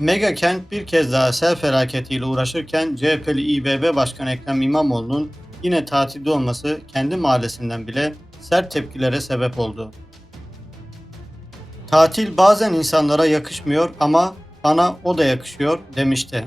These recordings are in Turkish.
Mega kent bir kez daha sel felaketiyle uğraşırken CHP'li İBB Başkanı Ekrem İmamoğlu'nun yine tatilde olması kendi mahallesinden bile sert tepkilere sebep oldu. Tatil bazen insanlara yakışmıyor ama bana o da yakışıyor demişti.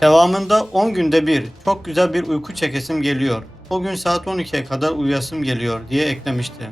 Devamında 10 günde bir çok güzel bir uyku çekesim geliyor. O gün saat 12'ye kadar uyuyasım geliyor diye eklemişti.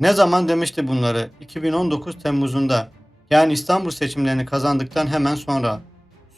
Ne zaman demişti bunları? 2019 Temmuz'unda. Yani İstanbul seçimlerini kazandıktan hemen sonra.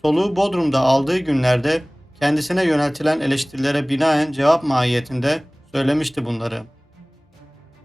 Soluğu Bodrum'da aldığı günlerde kendisine yöneltilen eleştirilere binaen cevap mahiyetinde söylemişti bunları.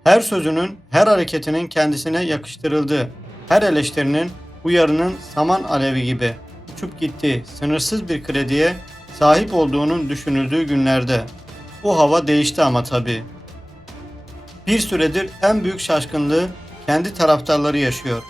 Her sözünün, her hareketinin kendisine yakıştırıldığı, her eleştirinin, uyarının saman alevi gibi uçup gittiği, sınırsız bir krediye sahip olduğunun düşünüldüğü günlerde. Bu hava değişti ama tabii. Bir süredir en büyük şaşkınlığı kendi taraftarları yaşıyor.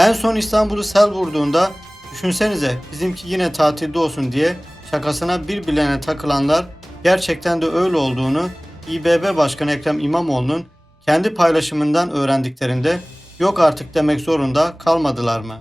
En son İstanbul'u sel vurduğunda düşünsenize bizimki yine tatilde olsun diye şakasına birbirlerine takılanlar gerçekten de öyle olduğunu İBB Başkanı Ekrem İmamoğlu'nun kendi paylaşımından öğrendiklerinde yok artık demek zorunda kalmadılar mı?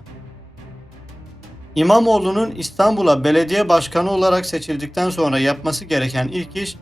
İmamoğlu'nun İstanbul'a belediye başkanı olarak seçildikten sonra yapması gereken ilk iş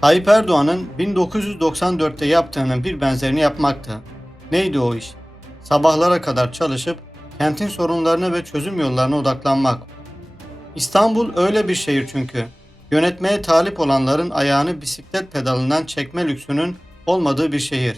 Tayyip Erdoğan'ın 1994'te yaptığının bir benzerini yapmaktı. Neydi o iş? Sabahlara kadar çalışıp kentin sorunlarına ve çözüm yollarına odaklanmak. İstanbul öyle bir şehir çünkü. Yönetmeye talip olanların ayağını bisiklet pedalından çekme lüksünün olmadığı bir şehir.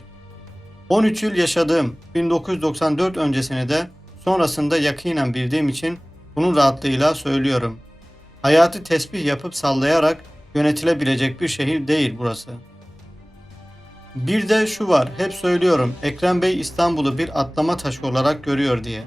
13 yıl yaşadığım 1994 öncesini de sonrasında yakinen bildiğim için bunun rahatlığıyla söylüyorum. Hayatı tesbih yapıp sallayarak yönetilebilecek bir şehir değil burası. Bir de şu var, hep söylüyorum Ekrem Bey İstanbul'u bir atlama taşı olarak görüyor diye.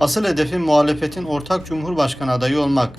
Asıl hedefi muhalefetin ortak cumhurbaşkanı adayı olmak.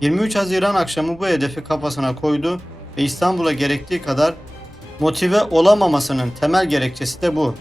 23 Haziran akşamı bu hedefi kafasına koydu ve İstanbul'a gerektiği kadar motive olamamasının temel gerekçesi de bu.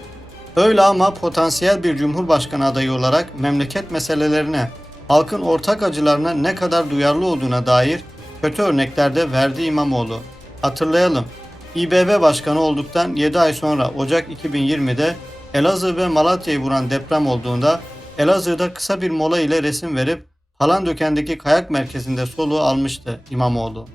Öyle ama potansiyel bir cumhurbaşkanı adayı olarak memleket meselelerine, halkın ortak acılarına ne kadar duyarlı olduğuna dair kötü örneklerde verdi İmamoğlu. Hatırlayalım. İBB Başkanı olduktan 7 ay sonra Ocak 2020'de Elazığ ve Malatya'yı vuran deprem olduğunda Elazığ'da kısa bir mola ile resim verip Palandöken'deki kayak merkezinde soluğu almıştı İmamoğlu.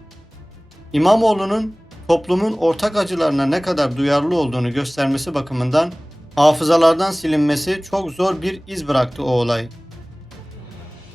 İmamoğlu'nun toplumun ortak acılarına ne kadar duyarlı olduğunu göstermesi bakımından hafızalardan silinmesi çok zor bir iz bıraktı o olay.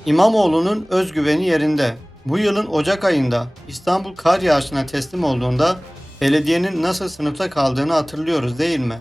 İmamoğlu'nun özgüveni yerinde. Bu yılın Ocak ayında İstanbul kar yağışına teslim olduğunda belediyenin nasıl sınıfta kaldığını hatırlıyoruz değil mi?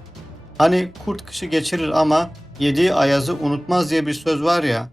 Hani kurt kışı geçirir ama yediği ayazı unutmaz diye bir söz var ya.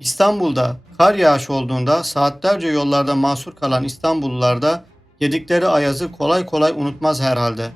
İstanbul'da kar yağışı olduğunda saatlerce yollarda mahsur kalan İstanbullular da yedikleri ayazı kolay kolay unutmaz herhalde.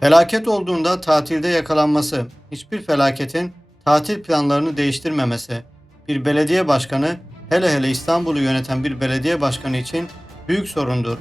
Felaket olduğunda tatilde yakalanması, hiçbir felaketin tatil planlarını değiştirmemesi, bir belediye başkanı hele hele İstanbul'u yöneten bir belediye başkanı için büyük sorundur.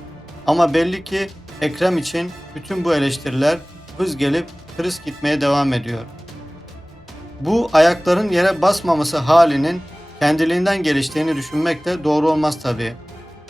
Ama belli ki Ekrem için bütün bu eleştiriler hız gelip hırs gitmeye devam ediyor. Bu ayakların yere basmaması halinin kendiliğinden geliştiğini düşünmek de doğru olmaz tabii.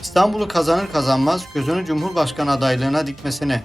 İstanbul'u kazanır kazanmaz gözünü Cumhurbaşkanı adaylığına dikmesini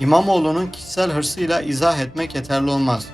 İmamoğlu'nun kişisel hırsıyla izah etmek yeterli olmaz.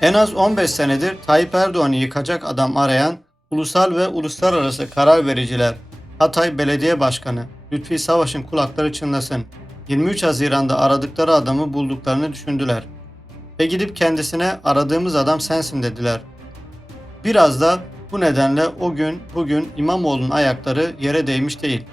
En az 15 senedir Tayyip Erdoğan'ı yıkacak adam arayan ulusal ve uluslararası karar vericiler, Hatay Belediye Başkanı Lütfi Savaş'ın kulakları çınlasın. 23 Haziran'da aradıkları adamı bulduklarını düşündüler. Ve gidip kendisine aradığımız adam sensin dediler. Biraz da bu nedenle o gün bugün İmamoğlu'nun ayakları yere değmiş değil.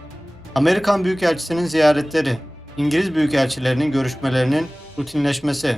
Amerikan Büyükelçisi'nin ziyaretleri, İngiliz Büyükelçilerinin görüşmelerinin rutinleşmesi,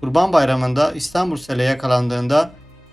Kurban Bayramı'nda İstanbul Sele yakalandığında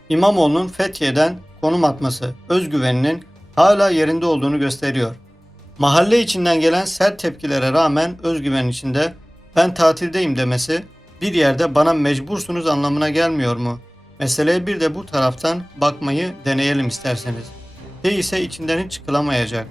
İmamoğlu'nun Fethiye'den konum atması özgüveninin hala yerinde olduğunu gösteriyor. Mahalle içinden gelen sert tepkilere rağmen özgüven içinde ben tatildeyim demesi bir yerde bana mecbursunuz anlamına gelmiyor mu? Meseleye bir de bu taraftan bakmayı deneyelim isterseniz. Değilse içinden hiç çıkılamayacak.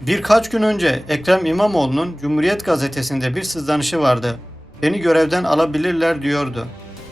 Birkaç gün önce Ekrem İmamoğlu'nun Cumhuriyet gazetesinde bir sızlanışı vardı. Beni görevden alabilirler diyordu.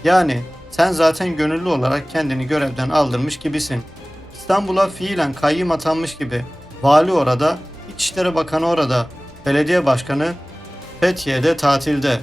Yani sen zaten gönüllü olarak kendini görevden aldırmış gibisin. İstanbul'a fiilen kayyım atanmış gibi. Vali orada, İçişleri Bakanı orada, belediye başkanı Fethiye'de tatilde.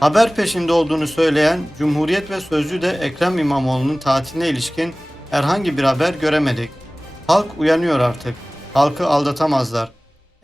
Haber peşinde olduğunu söyleyen Cumhuriyet ve Sözcü de Ekrem İmamoğlu'nun tatiline ilişkin herhangi bir haber göremedik. Halk uyanıyor artık. Halkı aldatamazlar.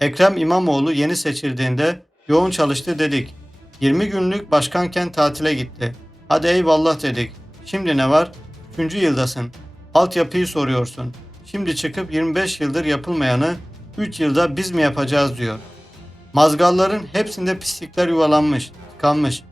Ekrem İmamoğlu yeni seçildiğinde yoğun çalıştı dedik. 20 günlük başkanken tatile gitti. Hadi eyvallah dedik. Şimdi ne var? 3. yıldasın. Altyapıyı soruyorsun. Şimdi çıkıp 25 yıldır yapılmayanı 3 yılda biz mi yapacağız diyor. Mazgalların hepsinde pislikler yuvalanmış, tıkanmış.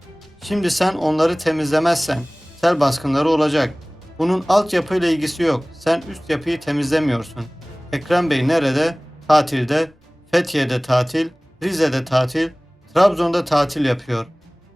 Şimdi sen onları temizlemezsen sel baskınları olacak. Bunun altyapıyla ilgisi yok. Sen üst yapıyı temizlemiyorsun. Ekrem Bey nerede? Tatilde. Fethiye'de tatil, Rize'de tatil, Trabzon'da tatil yapıyor.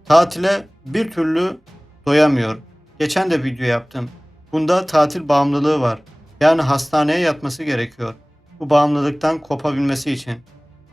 Tatile bir türlü doyamıyor. Geçen de video yaptım. Bunda tatil bağımlılığı var. Yani hastaneye yatması gerekiyor. Bu bağımlılıktan kopabilmesi için.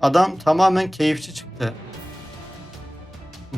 Adam tamamen keyifçi çıktı.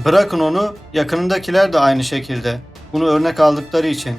Bırakın onu, yakınındakiler de aynı şekilde. Bunu örnek aldıkları için.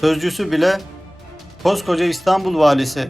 Sözcüsü bile koskoca İstanbul valisi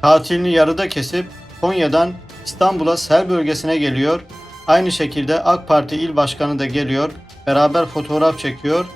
tatilini yarıda kesip Konya'dan İstanbul'a sel bölgesine geliyor. Aynı şekilde AK Parti il başkanı da geliyor. Beraber fotoğraf çekiyor.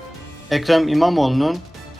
Ekrem İmamoğlu'nun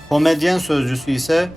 komedyen sözcüsü ise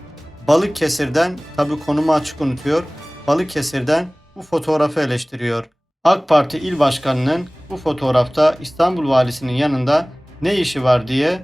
Balıkesir'den tabi konumu açık unutuyor. Balıkesir'den bu fotoğrafı eleştiriyor. AK Parti il başkanının bu fotoğrafta İstanbul valisinin yanında ne işi var diye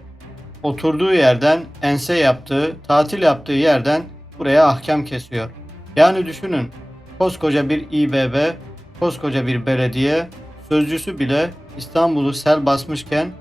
oturduğu yerden ense yaptığı, tatil yaptığı yerden buraya ahkam kesiyor. Yani düşünün koskoca bir İBB, koskoca bir belediye sözcüsü bile İstanbul'u sel basmışken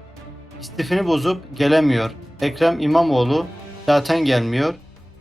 istifini bozup gelemiyor. Ekrem İmamoğlu zaten gelmiyor.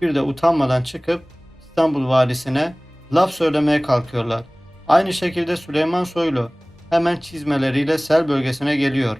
Bir de utanmadan çıkıp İstanbul valisine laf söylemeye kalkıyorlar. Aynı şekilde Süleyman Soylu hemen çizmeleriyle sel bölgesine geliyor.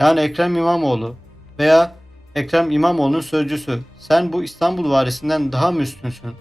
Yani Ekrem İmamoğlu veya Ekrem İmamoğlu'nun sözcüsü sen bu İstanbul valisinden daha mı üstünsün?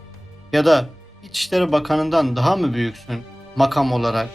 Ya da İçişleri Bakanı'ndan daha mı büyüksün makam olarak?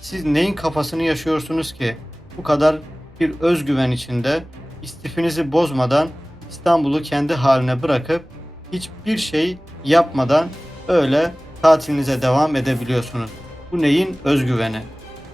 Siz neyin kafasını yaşıyorsunuz ki bu kadar bir özgüven içinde istifinizi bozmadan İstanbul'u kendi haline bırakıp hiçbir şey yapmadan öyle tatilinize devam edebiliyorsunuz. Bu neyin özgüveni?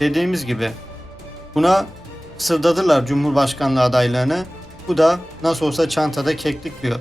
Dediğimiz gibi buna sırdadılar Cumhurbaşkanlığı adaylarını. Bu da nasıl olsa çantada keklik diyor.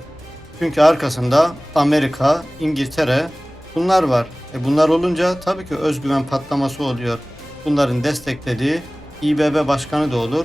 Çünkü arkasında Amerika, İngiltere bunlar var. E bunlar olunca tabii ki özgüven patlaması oluyor. Bunların desteklediği İBB başkanı da olur.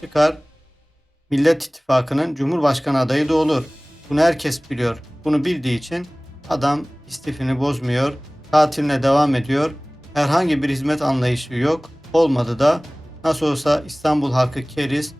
Çıkar Millet İttifakı'nın Cumhurbaşkanı adayı da olur. Bunu herkes biliyor. Bunu bildiği için adam istifini bozmuyor. Tatiline devam ediyor. Herhangi bir hizmet anlayışı yok. Olmadı da nasıl olsa İstanbul halkı keriz.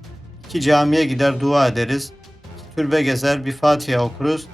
İki camiye gider dua ederiz. Türbe gezer bir Fatiha okuruz.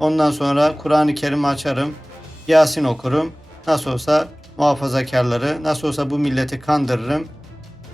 Ondan sonra Kur'an-ı Kerim açarım. Yasin okurum. Nasıl olsa muhafazakarları, nasıl olsa bu milleti kandırırım.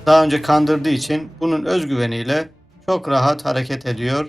Daha önce kandırdığı için bunun özgüveniyle çok rahat hareket ediyor.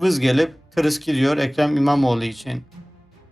Vız gelip tırıs gidiyor Ekrem İmamoğlu için.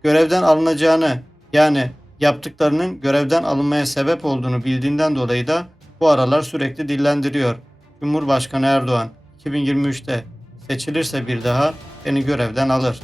Görevden alınacağını yani yaptıklarının görevden alınmaya sebep olduğunu bildiğinden dolayı da bu aralar sürekli dillendiriyor. Cumhurbaşkanı Erdoğan 2023'te seçilirse bir daha beni görevden alır.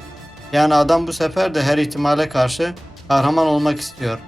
Yani adam bu sefer de her ihtimale karşı kahraman olmak istiyor.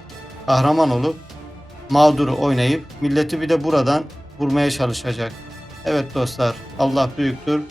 Kahraman olup mağduru oynayıp milleti bir de buradan vurmaya çalışacak. Evet dostlar Allah büyüktür.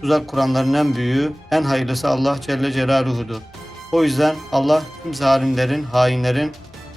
Tuzak kuranların en büyüğü, en hayırlısı Allah Celle Celaluhu'dur. O yüzden Allah tüm zalimlerin, hainlerin,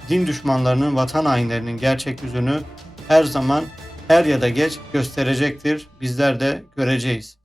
din düşmanlarının, vatan hainlerinin gerçek yüzünü her zaman er ya da geç gösterecektir. Bizler de göreceğiz.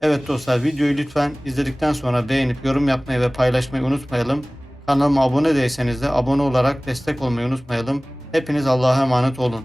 Evet dostlar videoyu lütfen izledikten sonra beğenip yorum yapmayı ve paylaşmayı unutmayalım. Kanalıma abone değilseniz de abone olarak destek olmayı unutmayalım. Hepiniz Allah'a emanet olun.